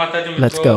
માતાજી મિત્રો go.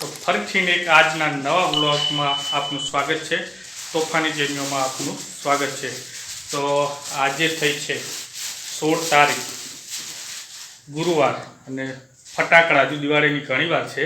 તો ફરીથી એક આજના નવા બ્લોગમાં આપનું સ્વાગત છે. તોફાની જન્યોમાં આપનું સ્વાગત છે. તો આજે થઈ છે સોળ તારીખ ગુરુવાર અને ફટાકડા હજુ દિવાળીની ઘણી વાર છે.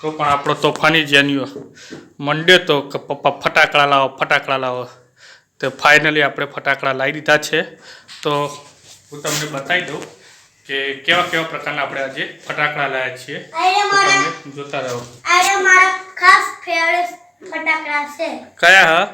તો પણ આપણો તોફાની જન્યો મંડે તો કે પપ્પા ફટાકડા લાવો ફટાકડા લાવો. તો ફાઇનલી આપણે ફટાકડા લાવી દીધા છે. તો હું તમને બતાવી દઉં. કે કેવા કેવા પ્રકારના આપણે આજે ફટાકડા લાયા છીએ? તમે જોતા રહો. અરે મારા ખાસ ફેવરેટ ફટાકડા છે. કયા હા?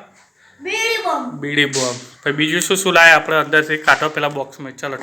બીડી બોમ્બ. બીડી બોમ્બ. પછી બીજું શું શું લાયા આપણે અંદરથી? કાઢો પેલા બોક્સમાં. ચાલો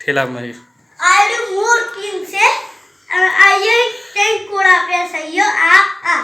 ઠેલામાં આયુ મોર કિંગ છે. આયે ટેન્ક કોડ આપ્યા છે. યો આ આ.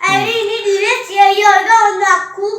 આયુ ની દીવે છે યો યો આખું.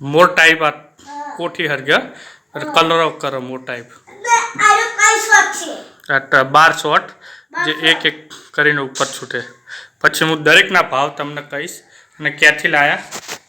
મોર ટાઈપ આ કોઠી હરગ્યા. અને કલર ઓફ કરો મોર ટાઈપ ને આયુ કઈ શોટ છે આ બાર શોટ જે એક એક કરીને ઉપર છૂટે. પછી હું દરેકના ભાવ તમને કહીશ અને ક્યાંથી લાયા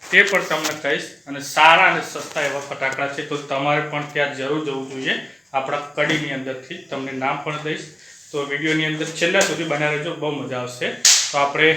તે પણ તમને કહીશ. અને સારા અને સસ્તા એવા ફટાકડા છે તો તમારે પણ ત્યાં જરૂર જવું જોઈએ. આપણા કડીની અંદરથી તમને નામ પણ દઈશ. તો વિડીયોની અંદર છેલ્લા સુધી બનાવી રહેજો. બહુ મજા આવશે. તો આપણે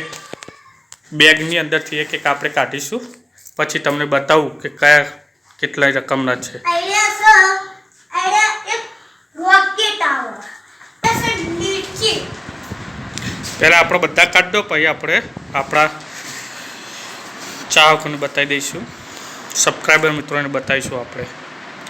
બેગની અંદરથી એક એક આપણે કાઢીશું. પછી તમને બતાવું કે કયા કેટલા રકમના છે. છે આયુ એક રોકેટ આવો પછી નીચે પહેલાં આપણે બધા કાઢ દો, પછી આપણે આપણા ચાહકોને બતાવી દઈશું. સબસ્ક્રાઈબર મિત્રોને બતાવીશું આપણે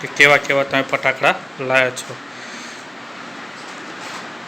કે કેવા કેવા તમે ફટાકડા લાવ્યા છો.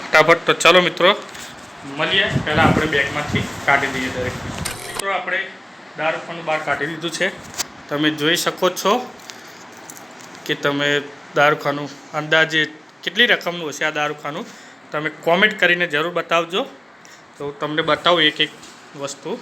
ફટાફટ તો ચાલો મિત્રો, મળીએ. પહેલાં આપણે બેગમાંથી કાઢી દઈએ દરેક મિત્રો, આપણે દારૂખાનું બહાર કાઢી દીધું છે. તમે જોઈ શકો છો કે તમે દારૂખાનું અંદાજે કેટલી રકમનું હશે આ દારૂખાનું તમે કોમેન્ટ કરીને જરૂર બતાવજો. તો તમને બતાવું એક એક વસ્તુ.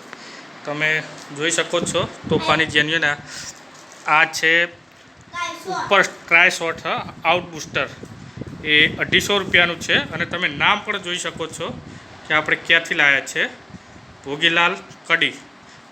તમે જોઈ શકો છો તોફાની જેન્યુન. આ છે ઉપર ટ્રાય શોટ આઉટ બુસ્ટર એ અઢીસો રૂપિયાનું છે અને તમે નામ પણ જોઈ શકો છો કે આપણે ક્યાંથી લાવ્યા છે. ભોગીલાલ કડી.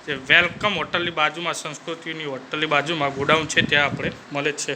જે વેલકમ હોટલની બાજુમાં, સંસ્કૃતિની હોટલની બાજુમાં ગોડાઉન છે, ત્યાં આપણે મળે છે.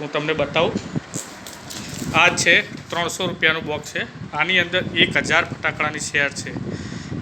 હું તમને બતાવું. આ છે ત્રણસો રૂપિયાનું બોક્સ છે. આની અંદર એક હજાર ફટાકડાની શેર છે.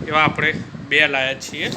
એવા આપણે બે લાયા છીએ.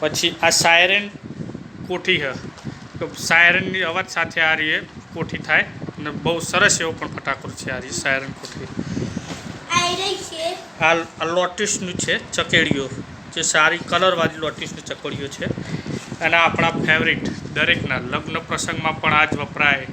પછી આ સાયરન કોઠી હ. તો સાયરનની અવાજ સાથે આ રીએ કોઠી થાય અને બહુ સરસ એવો પણ ફટાકડો છે આ રહી સાયરન કોઠી. આ લોટિસનું છે ચકેડીઓ. જે સારી કલરવાળી લોટિસની ચકડીઓ છે. અને આપણા ફેવરિટ દરેકના લગ્ન પ્રસંગમાં પણ આ જ વપરાય.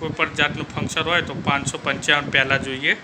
કોઈ પણ જાતનું ફંક્શન હોય તો પાંચસો પંચાવન પહેલાં જોઈએ.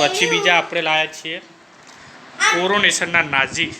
પછી બીજા આપણે લાવ્યા છીએ કોરોનેશનના નાઝી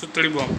સુતળી બોમ્બ.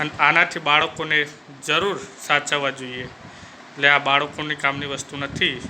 અને આનાથી બાળકોને જરૂર સાચવવા જોઈએ. એટલે આ બાળકોની કામની વસ્તુ નથી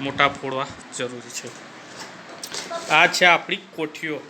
મોટા ફોડવા જરૂરી છે. આ છે આપણી કોઠીઓ.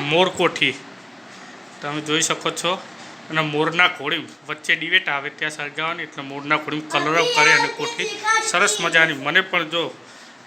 મોર કોઠી. તમે જોઈ શકો છો. અને મોરના ખોળી વચ્ચે ડિવેટ આવે ત્યાં સળગાવવાની એટલે મોરના ખોળી કલર કરે અને કોઠી સરસ મજાની. મને પણ જો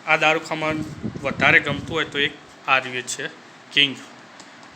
આ દારૂખામાં વધારે ગમતું હોય તો એક આ રહ્યું છે કિંગ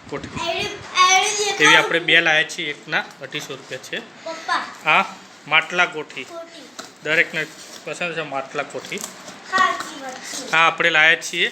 કોઠી. એવી આપણે બે લાવ્યા છીએ એકના અઢીસો રૂપિયા છે. આ માટલા કોઠી. દરેકને પસંદ છે માટલા કોઠી. આ આપણે લાવ્યા છીએ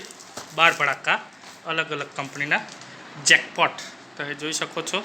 બાર ભડાકા અલગ અલગ કંપનીના. જેકપોટ. તમે જોઈ શકો છો.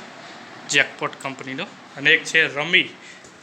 જેકપોટ કંપનીનો. અને એક છે રમી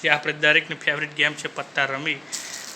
જે આપણે દરેકની ફેવરિટ ગેમ છે પત્તા રમી.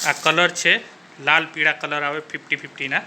આ કલર છે લાલ પીળા કલર આવે ફિફ્ટી ફિફ્ટીના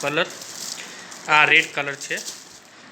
કલર. આ રેડ કલર છે.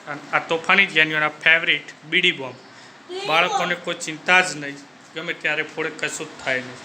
અને આ તોફાની જેન્યુના ફેવરિટ બીડી બોમ્બ બાળકોને કોઈ ચિંતા જ નહીં ગમે ત્યારે ફોડે કશું જ થાય નહીં.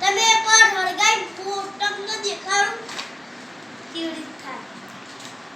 તમે પર હળગાઈ ફોટો દેખાડો.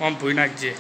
આમ ભૂઈ નાખજે.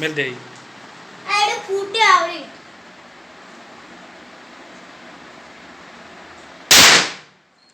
મેલ દે આડું ફૂટે આવડી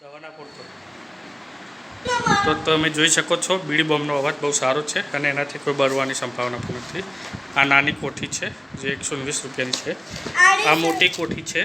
દવાના ફોડતો તો તમે જોઈ શકો છો, બીડી બોમ્બનો અવાજ બહુ સારો છે અને એનાથી કોઈ બરવાની સંભાવના પણ નથી. આ નાની કોઠી છે, જે એકસો વીસ રૂપિયાની છે. આ મોટી કોઠી છે,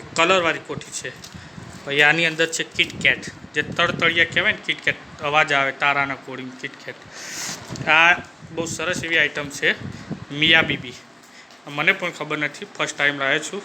એક કલરવાળી કોઠી છે. આની અંદર છે કિટકેટ, જે તળતળિયા કહેવાય ને કિટકેટ, અવાજ આવે તારાના કોડિંગ કિટકેટ. આ બહુ સરસ એવી આઈટમ છે, મિયા બીબી. મને પણ ખબર નથી, ફર્સ્ટ ટાઈમ લાવ્યો છું.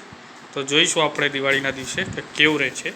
તો જોઈશું આપણે દિવાળીના દિવસે કે કેવું રહે છે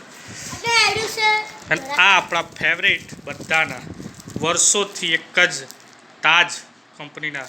અને છે આ આપણા ફેવરેટ બધાના વર્ષોથી એક જ તાજ કંપનીના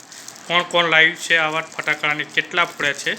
કોણ કોણ લાવ્યું છે આવા ફટાકડાને કેટલા પડ્યા છે,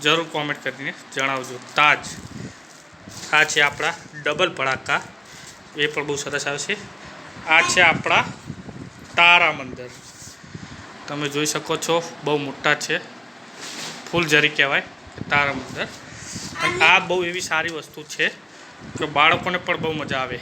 જરૂર કોમેન્ટ કરીને જણાવજો. તાજ. આ છે આપણા ડબલ ભડાકા. એ પણ બહુ સરસ આવશે આ છે આપણા તારા મંદિર. તમે જોઈ શકો છો, બહુ મોટા છે. ફૂલ જરી કહેવાય, તારા મંદર. આ બહુ એવી સારી વસ્તુ છે કે બાળકોને પણ બહુ મજા આવે.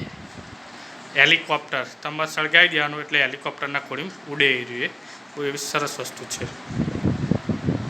હેલિકોપ્ટર. તમારે સળગાવી દેવાનું એટલે હેલિકોપ્ટરના ખોડી ઉડે જોઈએ બહુ એવી સરસ વસ્તુ છે.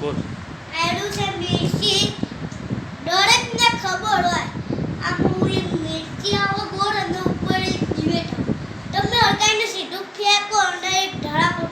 બોલ. ખબર હોય, આ પૂરી મિર્ચી આવો ઉપર એક દિવેટ તમે સીધું ફેંકો અને એક ધડાકો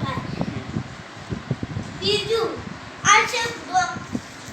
બીજું, આ છે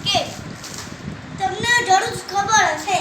કે તમને જરૂર ખબર હશે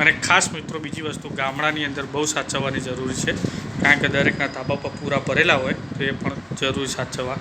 અને ખાસ મિત્રો, બીજી વસ્તુ, ગામડાની અંદર બહુ સાચવવાની જરૂરી છે. કારણ કે દરેકના ધાબા પર પૂરા ભરેલા હોય, તો એ પણ જરૂરી સાચવવા.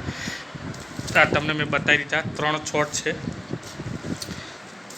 આ તમને મેં બતાવી દીધા, ત્રણ છોડ છે.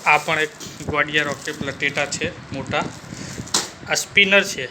આ પણ એક ગ્વાડિયા રોકેટ લટેટા છે, મોટા. આ સ્પિનર છે,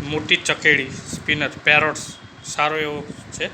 મોટી ચકેડી. સ્પિનર પેરોટ્સ સારો એવો છે.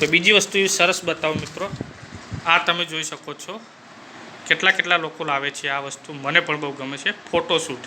તો બીજી વસ્તુ એ સરસ બતાવું મિત્રો. આ તમે જોઈ શકો છો. કેટલા કેટલા લોકો લાવે છે આ વસ્તુ. મને પણ બહુ ગમે છે. ફોટોશૂટ.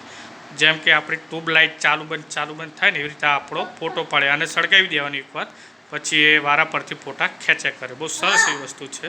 જેમ કે આપણી ટ્યુબલાઇટ ચાલુ બંધ ચાલુ બંધ થાય ને એવી રીતે આપણો ફોટો પાડે. અને સળગાવી દેવાની એકવાર પછી એ વારા પરથી ફોટા ખેંચે કરે. બહુ સરસ એવી વસ્તુ છે.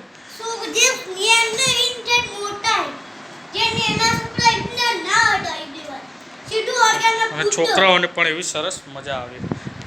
અને છોકરાઓને પણ એવી સરસ મજા આવે.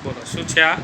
બોલો શું છે આ?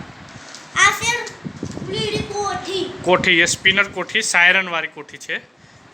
કોઠી એ સ્પિનર કોઠી સાયરનવાળી કોઠી છે.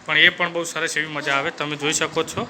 પણ એ પણ બહુ સરસ એવી મજા આવે. તમે જોઈ શકો છો.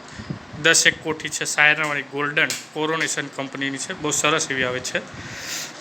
દસેક કોઠી છે સાયરનવાળી ગોલ્ડન કોરોનેશન કંપનીની છે. બહુ સરસ એવી આવે છે.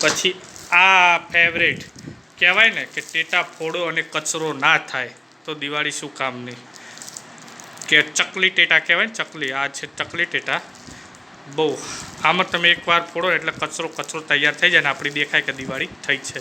પછી આ ફેવરેટ કહેવાય ને કે ટેટા ફોડો અને કચરો ના થાય તો દિવાળી શું કામની? કે ચકલી ટેટા કહેવાય ને ચકલી. આ છે ચકલી ટેટા. બહુ. આમાં તમે એકવાર ફોડો એટલે કચરો કચરો તૈયાર થઈ જાય ને આપણી દેખાય કે દિવાળી થઈ છે.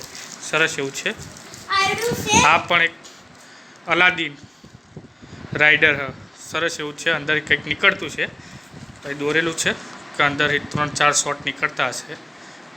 સરસ એવું છે. આ પણ એક અલાદીન રાઇડર હ. સરસ એવું છે. અંદર કંઈક નીકળતું છે. કંઈ દોરેલું છે કે અંદર ત્રણ ચાર શોટ નીકળતા હશે.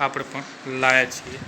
આપણે પણ લાયા છીએ.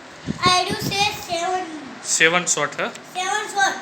સેવન. શોટ હ. Seven four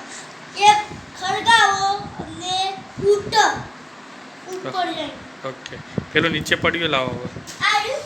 okay. પેલું નીચે પડ્યું લાવો હવે.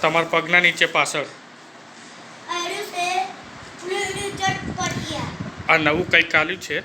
તમારા પગના નીચે પાછળ. આ નવું કંઈક આલ્યું છે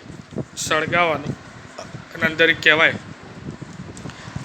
સળગાવવાનું. અને અંદર કહેવાય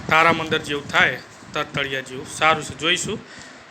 તારા મંદર જેવું થાય તરતળિયા જેવું. સારું છે જોઈશું.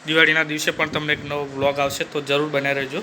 દિવાળીના દિવસે પણ તમને એક નવો બ્લોગ આવશે તો જરૂર બનાવી રહેજો.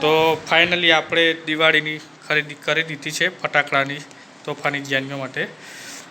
તો ફાઇનલી આપણે દિવાળીની ખરીદી કરી દીધી છે ફટાકડાની તોફાની જ્ઞાનીઓ માટે.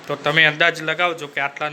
તો તમે અંદાજ લગાવજો કે આટલા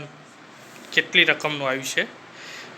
કેટલી રકમનું આવ્યું છે?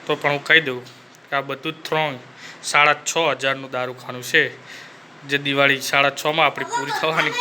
તો પણ હું કહી દઉં કે આ બધું જ ત્રણ સાડા છ હજારનું દારૂખાનું છે. જે દિવાળી સાડા છમાં આપણી પૂરી થવાની.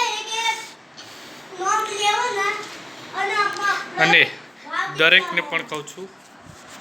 અને દરેકને પણ કહું છું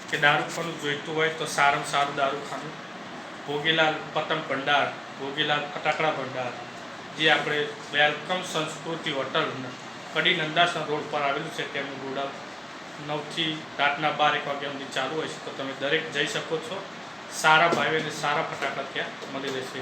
કે દારૂખાનું જોઈતું હોય તો સારામાં સારું દારૂખાનું ભોગીલાલ પતંગ ભંડાર, ભોગીલાલ ફટાકડા ભંડાર, જે આપણે વેલકમ સંસ્કૃતિ હોટલ કડી નંદાસન રોડ પર આવેલું છે તેમનું રોડ નવથી રાતના બાર એક વાગ્યા સુધી ચાલુ હોય છે. તો તમે દરેક જઈ શકો છો. સારા ભાવે અને સારા ફટાકડા ત્યાં મળી રહેશે.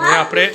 આપણે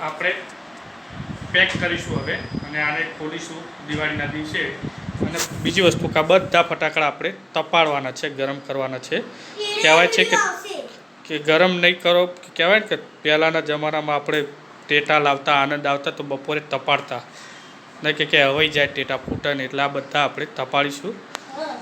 આપણે- પેક કરીશું હવે અને આને ખોલીશું દિવાળીના દિવસે. અને બીજી વસ્તુ કે આ બધા ફટાકડા આપણે તપાડવાના છે ગરમ કરવાના છે. કહેવાય છે કે- કે ગરમ નહીં કરો. કે કહેવાય ને કે પહેલાંના જમાનામાં આપણે ટેટા લાવતા આનંદ આવતા તો બપોરે તપાડતા. નહીં કે કે હવાઈ જાય ટેટા ફૂટે ને એટલે આ બધા આપણે તપાડીશું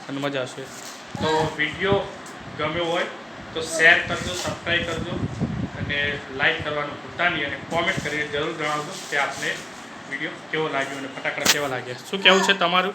અને મજા આવશે. તો વીડિયો ગમ્યો હોય તો શેર કરજો સબસ્ક્રાઈબ કરજો અને લાઈક કરવાનું ભૂલતા નહીં અને કોમેન્ટ કરીને જરૂર જણાવજો કે આપને વીડિયો કેવો લાગ્યો અને ફટાકડા કેવા લાગ્યા. શું કહેવું છે તમારું?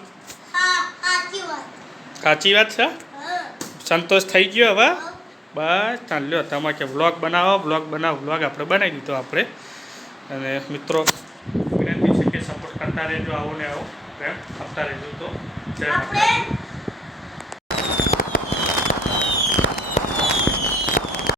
સાચી વાત. છે? સંતોષ થઈ ગયો હવે? બસ ચાલ્યો તમે કે વ્લોગ બનાવો વ્લોગ બનાવો વ્લોગ આપણે બનાવી દીધો આપણે. અને મિત્રો વિનંતી છે કે સપોર્ટ કરતા રહેજો આવો ને આવો પ્રેમ આપતા રહેજો તો. જય